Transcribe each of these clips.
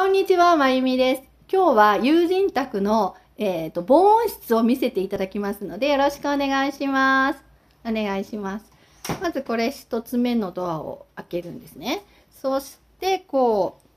こんにちは、まゆみです。今日は友人宅の、えーと、防音室を見せていただきますので、よろしくお願いします。お願いします。まずこれ一つ目のドアを開けるんですね。そしてこう、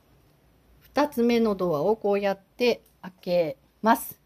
二つ目のドアをこうやって開けます。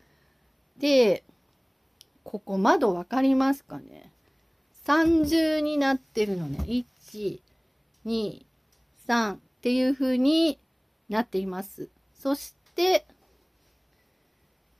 で、ここ窓分かりますかね？三重になってるのね。1、2、3っていう風になっています。そして、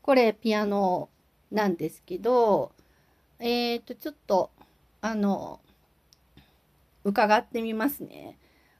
これピアノなんですけど、えっ、ー、と、ちょっと、あの、伺ってみますね。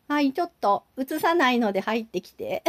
はい、ちょっと映さないので入ってきて。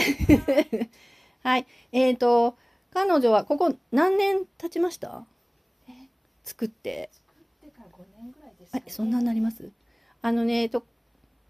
はい、えっ、ー、と、彼女はここ何年経ちました？作って。作ってから5年ぐらいですか、ね、そんなになります？あのね、と、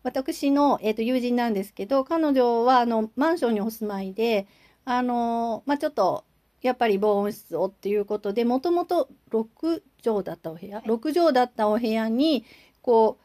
私の、えーと、友人なんですけど彼女はあのマンションにお住まいであの、まあ、ちょっとやっぱり防音室をっていうことでもともと6畳だったお部屋、はい、6畳だったお部屋にこう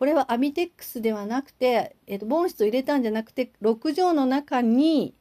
これはアミテックスではなくて、えーと、防音室を入れたんじゃなくて6畳の中に、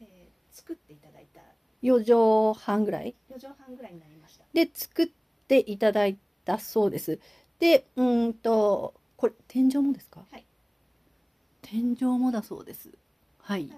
えー、作っていただいた。4畳半ぐらい。4畳半ぐらいになりました。で作っていただいたそうです。でうんとこれ天井もですか、はい、天井もだそうです。はい。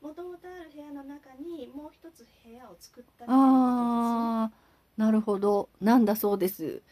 もともとある部屋の中にもう一つ部屋を作ったああなるほど。なんだそうです。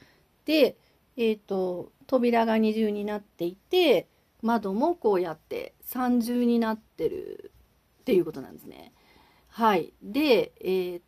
でえっ、ー、と扉が二重になっていて窓もこうやって三重になってるっていうことなんですね。はい。でえっ、ー、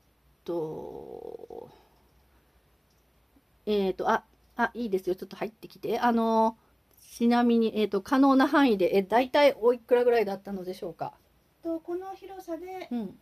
とえっ、ー、とああいいですよ。ちょっと入ってきて。あのちなみに、えーと、可能な範囲で、え大体おいくらぐらいだったのでしょうか？とこの広さで200、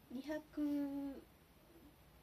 うん、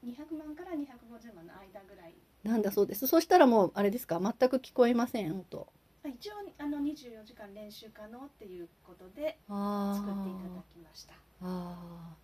200万から250万の間ぐらい。なんだそうです。そしたらもうあれですか、全く聞こえません音。一応あの24時間練習可能っていうことで作っていただきました。ああ。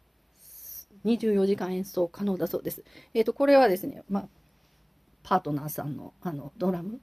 24時間演奏可能だそうです。えっ、ー、とこれはですね、まあパートナーさんのあのドラム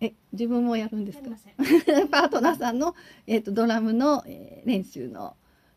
え自分もやるんですか？パートナーさんの、えーと、ドラムの、えー、練習の、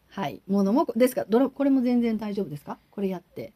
はい、ものもですか？ドラこれも全然大丈夫ですか？これやって。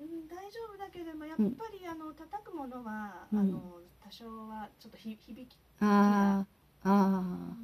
うん、大丈夫だけどもやっぱり、うん、あの叩くものは、うん、あの多少はちょっとひ響きああ、ああ、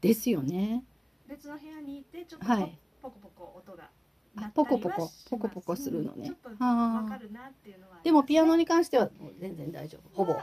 ですよね。別の部屋にいてちょっとポ,、はい、ポコポコ音が。ポコポコポコポコするのね。でもピアノに関しては全然大丈夫。ほぼ。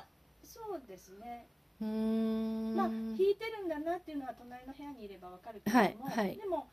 そうですね。うん。まあ弾いてるんだなっていうのは隣の部屋にいればわかるけども、はいはい、でも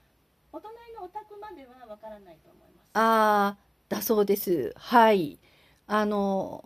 お隣のお宅まではわからないと思います。ああだそうです。はい。あの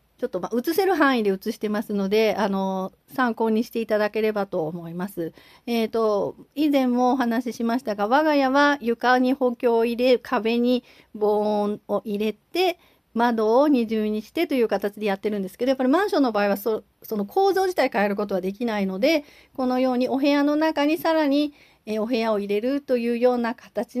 ちょっとまあ映せる範囲で映してますのであの参考にしていただければと思います。えっ、ー、と以前もお話ししましたが我が家は床に補強を入れ壁に防音を入れて窓を二重にしてという形でやってるんですけどやっぱりマンションの場合はその構造自体変えることはできないのでこのようにお部屋の中にさらに、え、お部屋を入れるというような形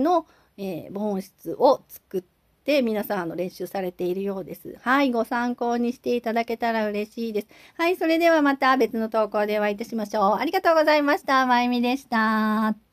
の、えー、防音室を作って皆さんあの練習されているようです。はい、ご参考にしていただけたら嬉しいです。はい、それではまた別の投稿でお会いいたしましょう。ありがとうございました。まゆみでした。